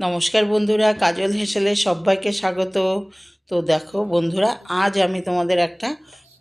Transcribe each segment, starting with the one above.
নমস্কার বন্ধুরা, কাজল হেসেলে সবাইকে স্বাগত। তো দেখো বন্ধুরা, আজ আমি তোমাদের একটা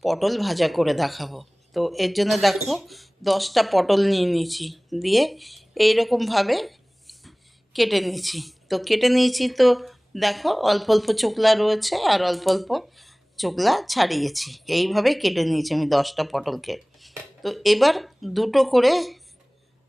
পটল ভাজা করে দেখাবো। তো এর জন্য দেখো দশটা পটল নিয়ে নিয়েছি, দিয়ে এই রকমভাবে কেটে নিয়েছি। তো কেটে নিয়েছি তো দেখো অল্প অল্প চোকলা রয়েছে আর অল্প অল্প চোকলা ছাড়িয়েছি। এইভাবে কেটে নিয়েছি আমি দশটা পটলকে। তো এবার দুটো করে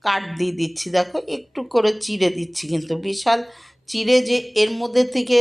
কাট দিয়ে দিচ্ছি, দেখো, একটু করে চিড়ে দিচ্ছি কিন্তু। বিশাল চিড়ে যে এর মধ্যে থেকে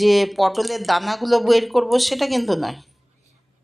যে পটলের দানাগুলো বের করব সেটা কিন্তু নয়।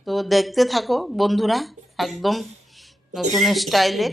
তো দেখতে থাকো বন্ধুরা, একদম নতুন স্টাইলের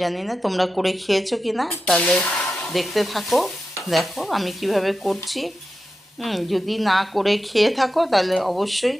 জানি না তোমরা করে খেয়েছো কি না, তাহলে দেখতে থাকো। দেখো আমি কীভাবে করছি। যদি না করে খেয়ে থাকো, তাহলে অবশ্যই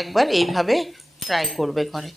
একবার এইভাবে ট্রাই করবে ঘরে।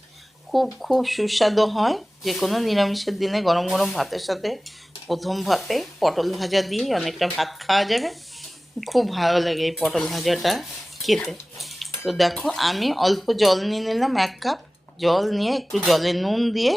খুব খুব সুস্বাদু হয়। যে কোনো নিরামিষের দিনে গরম গরম ভাতের সাথে প্রথম ভাতে পটল ভাজা দিয়ে অনেকটা ভাত খাওয়া যাবে। খুব ভালো লাগে এই পটল ভাজাটা খেতে। তো দেখো, আমি অল্প জল নিয়ে নিলাম এক কাপ। জল নিয়ে একটু জলে নুন দিয়ে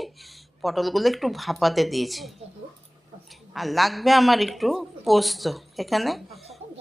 পটলগুলো একটু ভাপাতে দিয়েছি। আর লাগবে আমার একটু পোস্ত। এখানে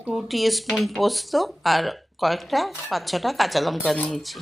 টু স্পুন পোস্ত আর কয়েকটা পাঁচ ছটা কাঁচা লঙ্কা নিয়েছি।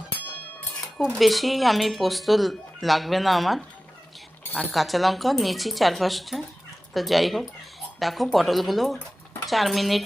খুব বেশি আমি পোস্ত লাগবে না আমার। আর কাঁচা লঙ্কা নিয়েছি চার পাঁচটা। তো যাই হোক, দেখো পটলগুলো চার মিনিট,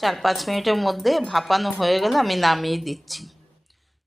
চার পাঁচ মিনিটের মধ্যে ভাপানো হয়ে গেলে আমি নামিয়ে দিচ্ছি।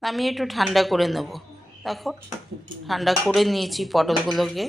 নামিয়ে একটু ঠান্ডা করে নেব। দেখো, ঠান্ডা করে নিয়েছি পটলগুলোকে।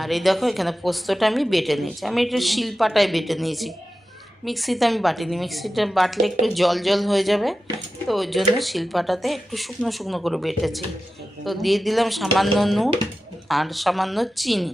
আর এই দেখো, এখানে পোস্তটা আমি বেটে নিয়েছি। আমি একটু শিলপাটায় বেটে নিয়েছি। মিক্সিতে আমি বাটিনি। মিক্সিটা বাটলে একটু জল জল হয়ে যাবে। তো ওই জন্য শিলপাটাতে একটু শুকনো শুকনো করে বেটেছি। তো দিয়ে দিলাম সামান্য নুন। আর সামান্য চিনি।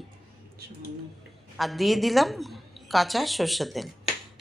আর দিয়ে দিলাম কাঁচা সর্ষে তেল।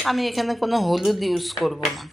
আমি এখানে কোনো হলুদ ইউজ করব না।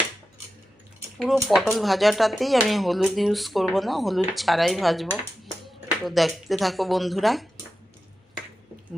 পুরো পটল ভাজাটাতেই আমি হলুদ ইউজ করব না হলুদ ছাড়াই ভাজবো। তো দেখতে থাকো বন্ধুরা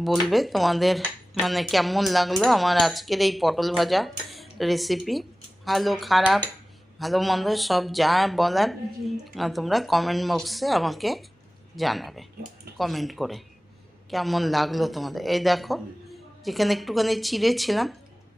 বলবে তোমাদের মানে কেমন লাগল আমার আজকের এই পটল ভাজা রেসিপি ভালো খারাপ ভালো মন্দ সব যা বলার তোমরা কমেন্ট বক্সে আমাকে জানাবে। কমেন্ট করে। কেমন লাগল তোমাদের? এই দেখো, যেখানে একটুখানি চিড়েছিলাম।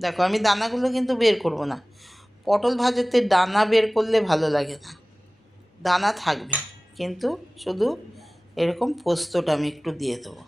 দেখো, আমি দানাগুলো কিন্তু বের করব না। পটল ভাজাতে দানা বের করলে ভালো লাগে না। দানা থাকবে, কিন্তু শুধু এরকম পোস্তটা আমি একটু দিয়ে দেবো।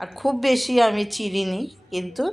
আর খুব বেশি আমি চিড়িনি, কিন্তু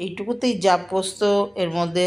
এইটুকুতেই যা পোস্ত এর মধ্যে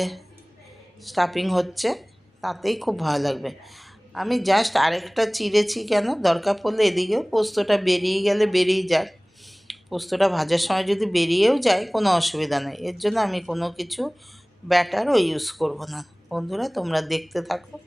স্টাফিং হচ্ছে, তাতেই খুব ভালো লাগবে। আমি জাস্ট আরেকটা চিড়েছি কেন? দরকার পড়লে এদিকেও পোস্তটা বেরিয়ে গেলে বেরিয়ে যাক পোস্তটা ভাজার সময় যদি বেরিয়েও যায়, কোনো অসুবিধা নেই। এর জন্য আমি কোনো কিছু ব্যাটারও ইউজ করব না। বন্ধুরা, তোমরা দেখতে থাকো।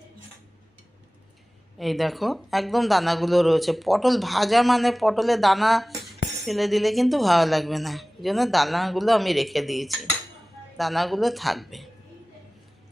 এই দেখো, একদম দানাগুলো রয়েছে। পটল ভাজা মানে পটলে দানা ফেলে দিলে কিন্তু ভালো লাগবে না। এই জন্য দানাগুলো আমি রেখে দিয়েছি। দানাগুলো থাকবে।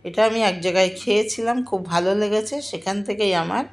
এটা আমি এক জায়গায় খেয়েছিলাম, খুব ভালো লেগেছে। সেখান থেকেই আমার,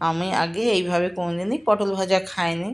আমি আগে এইভাবে কোনোদিনই পটল ভাজা খাইনি,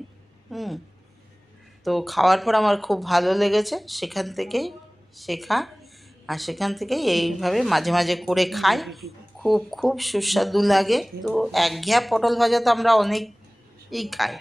হুম। তো খাওয়ার পর আমার খুব ভালো লেগেছে, সেখান থেকেই শেখা। আর সেখান থেকেই এইভাবে মাঝে মাঝে করে খাই, খুব খুব সুস্বাদু লাগে। তো একঘেয়া পটল ভাজা তো আমরা অনেকই খাই।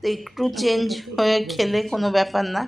তো একটু চেঞ্জ হয়ে খেলে কোনো ব্যাপার না।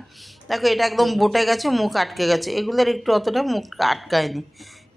দেখো এটা একদম বটে গেছে, মুখ আটকে গেছে। এগুলোর একটু অতটা মুখ আটকায়নি।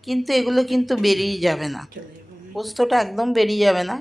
কিন্তু এগুলো কিন্তু বেরিয়ে যাবে না। পোস্তটা একদম বেরিয়ে যাবে না।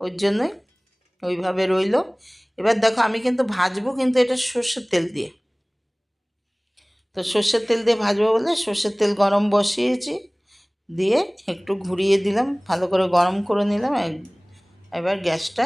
ওর জন্যই ওইভাবে রইল। এবার দেখো আমি কিন্তু ভাজবো কিন্তু এটা সর্ষের তেল দিয়ে। তো সর্ষের তেল দিয়ে ভাজবো বলে সর্ষের তেল গরম বসিয়েছি। দিয়ে একটু ঘুরিয়ে দিলাম ভালো করে গরম করে নিলাম। এবার গ্যাসটা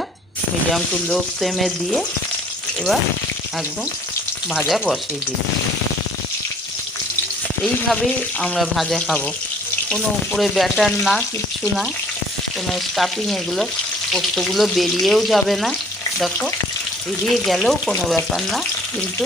মিডিয়াম টু লো ফ্লেমে দিয়ে এবার একদম ভাজা বসিয়ে দিলাম। এইভাবেই আমরা ভাজা খাব। কোনো উপরে ব্যাটার না, কিচ্ছু না। কোনো স্টাফিং এগুলো পোস্তগুলো বেরিয়েও যাবে না। দেখো, বেরিয়ে গেলেও কোনো ব্যাপার না, কিন্তু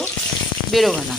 বেরোবে না।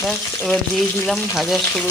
ব্যাস, এবার দিয়ে দিলাম ভাজা শুরু।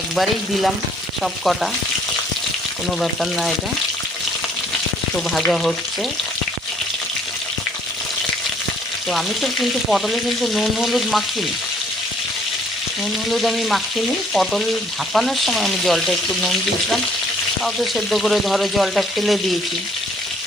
একবারেই দিলাম সব কটা কোনো ব্যাপার না এটা। তো ভাজা হচ্ছে। তো আমি তো কিন্তু পটলে কিন্তু নুন হলুদ মাখিনি। নুন হলুদ আমি মাখিনি, পটল ভাপানোর সময় আমি জলটা একটু নুন দিয়েছিলাম। তাও তো সেদ্ধ করে ধরো জলটা ফেলে দিয়েছি।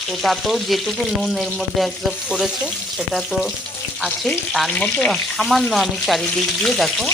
তো তাতেও যেটুকু নুন এর মধ্যে অ্যাবজর্ব করেছে, সেটা তো আছেই। তার মধ্যে সামান্য আমি চারিদিক দিয়ে দেখো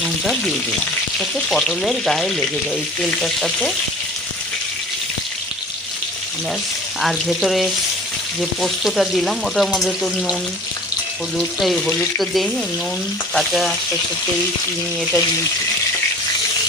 নুনটা দিয়ে দিলাম। যাতে পটলের গায়ে লেগে যায় এই তেলটার সাথে। ব্যাস, আর ভেতরে যে পোস্তটা দিলাম, ওটার মধ্যে তো নুন হলুদ এই হলুদ তো দেইনি, নুন, কাঁচা সর্ষের তেল, চিনি, এটা দিয়েছি।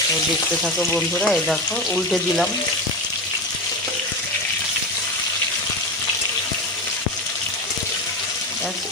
তো দেখতে থাকো বন্ধুরা এ দেখো, উল্টে দিলাম।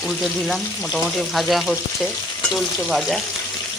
উল্টে দিলাম, মোটামুটি ভাজা হচ্ছে, চলছে ভাজা।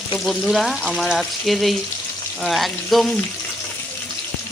তো বন্ধুরা, আমার আজকের এই একদম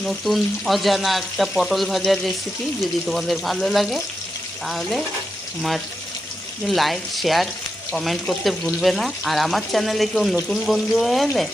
নতুন অজানা একটা পটল ভাজার রেসিপি যদি তোমাদের ভালো লাগে তাহলে আমার লাইক শেয়ার কমেন্ট করতে ভুলবে না। আর আমার চ্যানেলে কেউ নতুন বন্ধু হয়ে এলে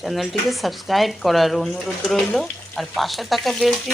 চ্যানেলটিকে সাবস্ক্রাইব করার অনুরোধ রইল। আর পাশে থাকা বেলটি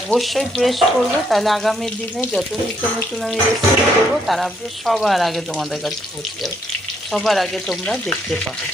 অবশ্যই প্রেস করবে। তাহলে আগামী দিনে যত নিত্য নতুন আমি রেসিপি দেবো, তার আপডেট সবার আগে তোমাদের কাছে পৌঁছে যাবে। সবার আগে তোমরা দেখতে পাবে।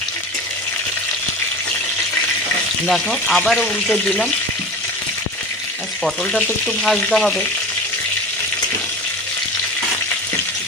দেখো, আবারও উল্টে দিলাম। পটলটা তো একটু ভাজতে হবে।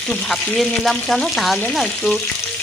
একটু ভাপিয়ে নিলাম কেন? তাহলে না একটু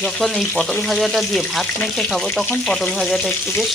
যখন এই পটল ভাজাটা দিয়ে ভাত মেখে খাব তখন পটল ভাজাটা একটু বেশ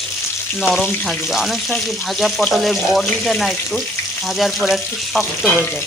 নরম থাকবে। অনেক সময় কি ভাজা পটলের বডিটা না একটু ভাজার পর একটু শক্ত হয়ে যায়।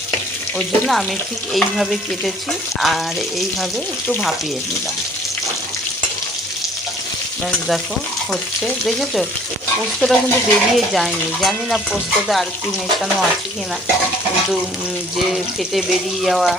ওই জন্য আমি ঠিক এইভাবে কেটেছি আর এইভাবে একটু ভাপিয়ে নিলাম। দেখো হচ্ছে। দেখেছ? পোস্তটা কিন্তু বেরিয়ে যায়নি। জানি না পোস্ততে আর কি মেশানো আছে কি না কিন্তু যে ফেটে বেরিয়ে যাওয়া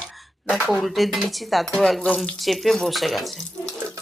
দেখো উল্টে দিয়েছি, তাতেও একদম চেপে বসে গেছে।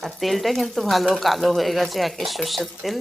আর তেলটা কিন্তু ভালো কালো হয়ে গেছে, একের সর্ষের তেল।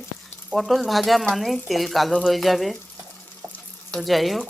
পটল ভাজা মানেই তেল কালো হয়ে যাবে। তো যাই হোক,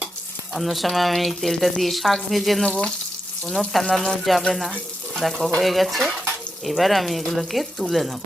অন্য সময় আমি এই তেলটা দিয়ে শাক ভেজে নেব। কোনো ফেলানো যাবে না। দেখো, হয়ে গেছে। এবার আমি এগুলোকে তুলে নেব।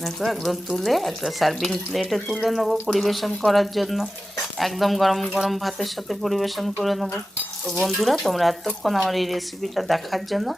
দেখো, একদম তুলে একটা সার্ভিং প্লেটে তুলে নেব পরিবেশন করার জন্য। একদম গরম গরম ভাতের সাথে পরিবেশন করে নেব। তো বন্ধুরা, তোমরা এতক্ষণ আমার এই রেসিপিটা দেখার জন্য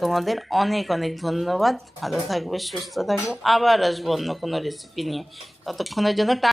তোমাদের অনেক অনেক ধন্যবাদ। ভালো থাকবে, সুস্থ থাকবে, আবার আসব অন্য কোনো রেসিপি নিয়ে। ততক্ষণের জন্য